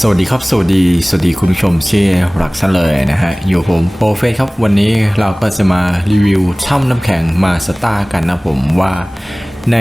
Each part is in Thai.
สวัสดีครับ สวัสดี สวัสดีคุณผู้ชมที่รักซะเลยนะฮะ อยู่ผมโปรเฟสครับ วันนี้เราก็จะมารีวิวถ้ำน้ำแข็งมาสตาร์กันนะผมว่าใน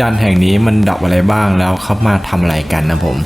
ดันแห่งนี้มันดับอะไรบ้างแล้วเขามาทำอะไรกันนะผม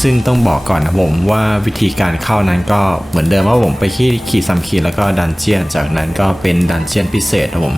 ซึ่งต้องบอกก่อนนะผมว่าวิธีการเข้านั้นก็เหมือนเดิมว่าผมไปที่ขีดซัมคีแล้วก็ดันเจียน จากนั้นก็เป็นดันเจียนพิเศษนะผม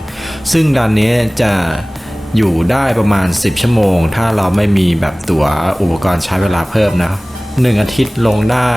ซึ่งดันนี้จะอยู่ได้ประมาณ 10 ชั่วโมง ถ้าเราไม่มีแบบตั๋วอุปกรณ์ใช้เวลาเพิ่มนะ หนึ่งอาทิตย์ลงได้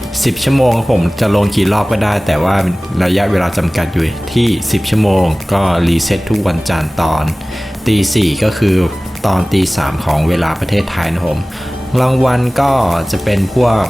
10 ชั่วโมงผมจะลงกี่รอบก็ได้ แต่ว่าระยะเวลาจำกัดอยู่ที่ 10 ชั่วโมง ก็รีเซ็ตทุกวันจันทร์ตอนตีสี่ก็คือตอนตีสามของเวลาประเทศไทยนะผมรางวัลก็จะเป็นพวก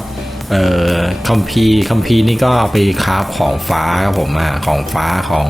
เอ่อคัมภีร์คัมภีร์นี่ก็ไปคราฟของฟ้าครับผมอะของฟ้าของ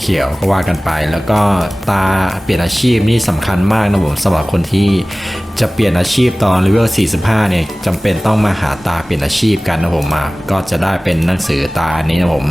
เขียวก็ว่ากันไป แล้วก็ตาเปลี่ยนอาชีพนี่สำคัญมากนะผมสำหรับคนที่จะเปลี่ยนอาชีพตอนเลเวล45 เนี่ยจำเป็นต้องมาหาตาเปลี่ยนอาชีพกันนะผมมา ก็จะได้เป็นหนังสือตานี้นะผม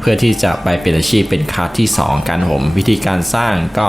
เพื่อที่จะไปเปลี่ยนอาชีพเป็นคาที่ 2 กันผม วิธีการสร้างก็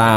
ตา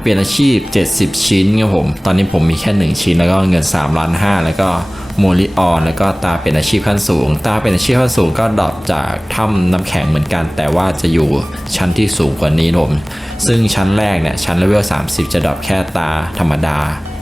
เปลี่ยนอาชีพ 70 ชิ้นครับผม ตอนนี้ผมมีแค่ 1 ชิ้นแล้วก็เงิน3ล้าน5แล้วก็โมลิออน แล้วก็ตาเป็นอาชีพขั้นสูง ตาเป็นอาชีพขั้นสูงก็ดรอปจากถ้ำน้ำแข็งเหมือนกัน แต่ว่าจะอยู่ชั้นที่สูงกว่านี้ผมซึ่งชั้นแรกเนี่ยชั้นเลเวล30 จะดรอปแค่ตาธรรมดา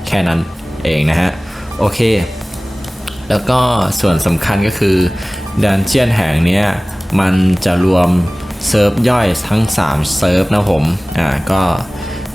แค่นั้นเองนะฮะโอเค แล้วก็ส่วนสำคัญก็คือดันเจียนแห่งนี้มันจะรวม เซิร์ฟย่อยทั้ง 3 เซิร์ฟนะผมอ่าก็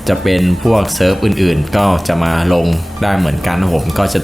จะเป็นพวกเซิร์ฟอื่นๆ ก็จะมาลงได้เหมือนกันนะผมก็จะ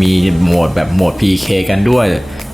มีโหมดแบบโหมด PK กันด้วย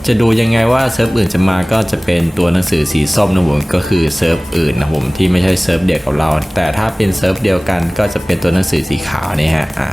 จะดูยังไงว่าเซิร์ฟอื่นจะมาก็จะเป็นตัวหนังสือสีส้มนะผมก็คือเซิร์ฟอื่นนะผมที่ไม่ใช่เซิร์ฟเดียวกับเรา แต่ถ้าเป็นเซิร์ฟเดียวกันก็จะเป็นตัวหนังสือสีขาวนี่ฮะอ่า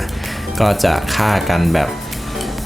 ก็จะฆ่ากันแบบ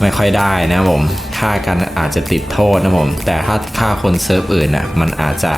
ไม่ค่อยได้นะผมฆ่ากันอาจจะติดโทษนะผมแต่ถ้าฆ่าคนเซิร์ฟอื่นน่ะมันอาจจะ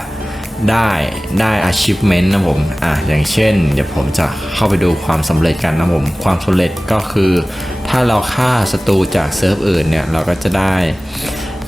ได้ได้ achievement นะผม อะอย่างเช่น เดี๋ยวผมจะเข้าไปดูความสำเร็จกันนะผม ความสำเร็จก็คือ ถ้าเราฆ่าศัตรูจากเซิร์ฟอื่นเนี่ย เราก็จะได้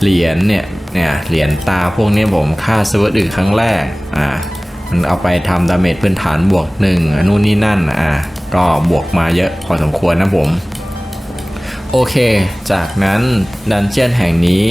เหรียญเนี่ย เนี่ย เหรียญตาพวกนี้ผมฆ่าเซิร์ฟอื่นครั้งแรก อะมันเอาไปทำดาเมจพื้นฐานบวกหนึ่งนนู่นนี่นั่น อะก็บวกมาเยอะพอสมควรนะผม โอเค จากนั้นดันเจียนแห่งนี้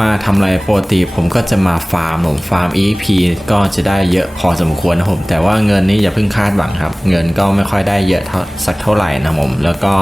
มาทำอะไรปกติผมก็จะมาฟาร์มผมฟาร์ม EP ก็จะได้เยอะพอสมควรนะผม แต่ว่าเงินนี้อย่าเพิ่งคาดหวังครับ เงินก็ไม่ค่อยได้เยอะเท่าสักเท่าไหร่นะผม แล้วก็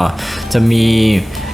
จะมี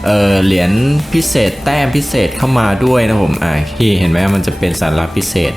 เเหรียญพิเศษแต้มพิเศษเข้ามาด้วยนะผมอ่าที่เห็นไหมมันจะเป็นสัญลักษณ์พิเศษ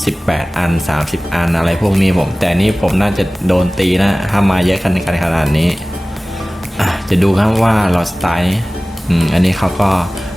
28 อัน 30 อันอะไรพวกนี้ผม แต่นี่ผมน่าจะโดนตีนะถ้ามาเยอะขนาดขนาดนี้จะดูครับว่าเราสไตล์อืมอันนี้เขาก็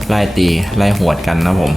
ไล่ตีไล่หวดกันนะผม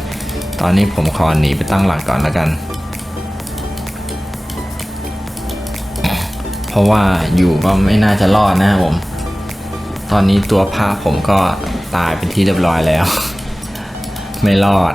ตอนนี้ผมขอหนีไปตั้งหลักก่อนแล้วกัน เพราะว่าอยู่ก็ไม่น่าจะรอดนะครับผม ตอนนี้ตัวภาพผมก็ตายเป็นที่เรียบร้อยแล้ว ไม่รอด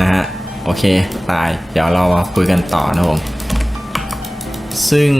นะฮะโอเคตาย เดี๋ยวเรามาคุยกันต่อนะผม ซึ่ง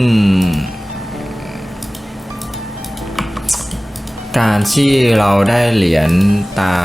การที่เราได้เหรียญตา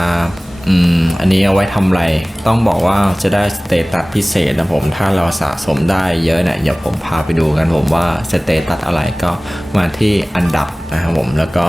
อืมอันนี้เอาไว้ทำอะไร ต้องบอกว่าจะได้สเตตัสพิเศษนะผม ถ้าเราสะสมได้เยอะเนี่ยเดี๋ยวผมพาไปดูกันผมว่าสเตตัสอะไรก็มาที่อันดับนะครับผม แล้วก็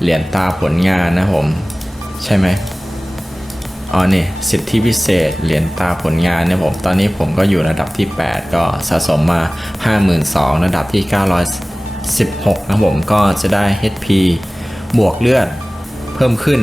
เหรียญตาผลงานนะผม ใช่ไหมอ๋อนี่สิทธิพิเศษเหรียญตาผลงานเนี่ยผม ตอนนี้ผมก็อยู่ระดับที่ 8 ก็สะสมมา 52,000ระดับที่ 916นะผมก็จะได้ HP บวกเลือดเพิ่มขึ้น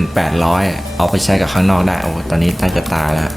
800 เอาไปใช้กับข้างนอกได้ โอ้ ตอนนี้ใกล้จะตายแล้ว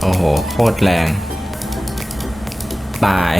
โอ้โห โคตรแรง ตาย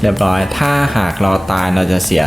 เรียบร้อย ถ้าหากเราตายเราจะเสีย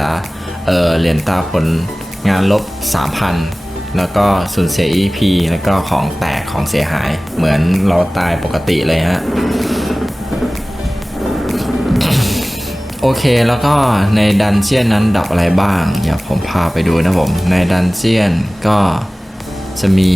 เออเหรียญตาผลงานลบ 3,000 แล้วก็สูญเสีย EP แล้วก็ของแตกของเสียหาย เหมือนเราตายปกติเลยฮะ โอเคแล้วก็ในดันเจียนนั้นดับอะไรบ้างเดี๋ยวผมพาไปดูนะผมในดันเจียนก็จะมี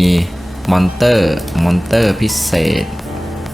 มอนเตอร์มอนเตอร์พิเศษ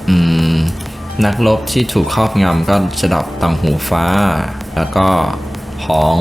อืมนักรบที่ถูกครอบงำก็จะดับตังหูฟ้า แล้วก็ของ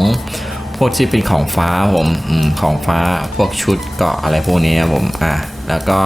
พวกที่เป็นของฟ้าผมอมของฟ้าพวกชุดเกาะอะไรพวกนี้ครับผมอะแล้วก็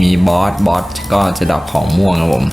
มีบอสบอสก็จะดับของม่วงนะผม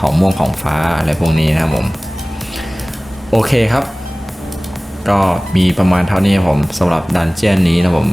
ของม่วงของฟ้าอะไรพวกนี้นะผม โอเคครับ ก็มีประมาณเท่านี้ผมสำหรับดันเจียนนี้นะผม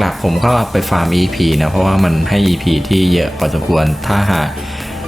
หลักๆผมก็ไปฟาร์ม EP นะเพราะว่ามันให้ EP ที่เยอะพอสมควรถ้าหาก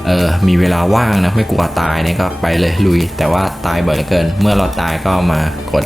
เออมีเวลาว่างนะไม่กลัวตายเนี่ยก็ไปเลยลุย แต่ว่าตายบ่อยเหลือเกิน เมื่อเราตายก็มากด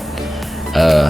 เออ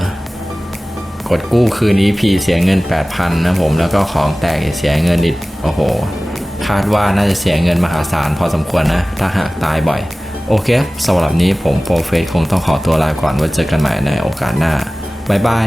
กดกู้คืน EP เสียเงิน 8,000 นะผมแล้วก็ของแตกเสียเงินอีกโอ้โห คาดว่าน่าจะเสียเงินมหาศาลพอสมควรนะ ถ้าหากตายบ่อย โอเคสำหรับนี้ผมโปรเฟสคงต้องขอตัวลาก่อนไว้เจอกันใหม่ในโอกาสหน้า บ๊ายบาย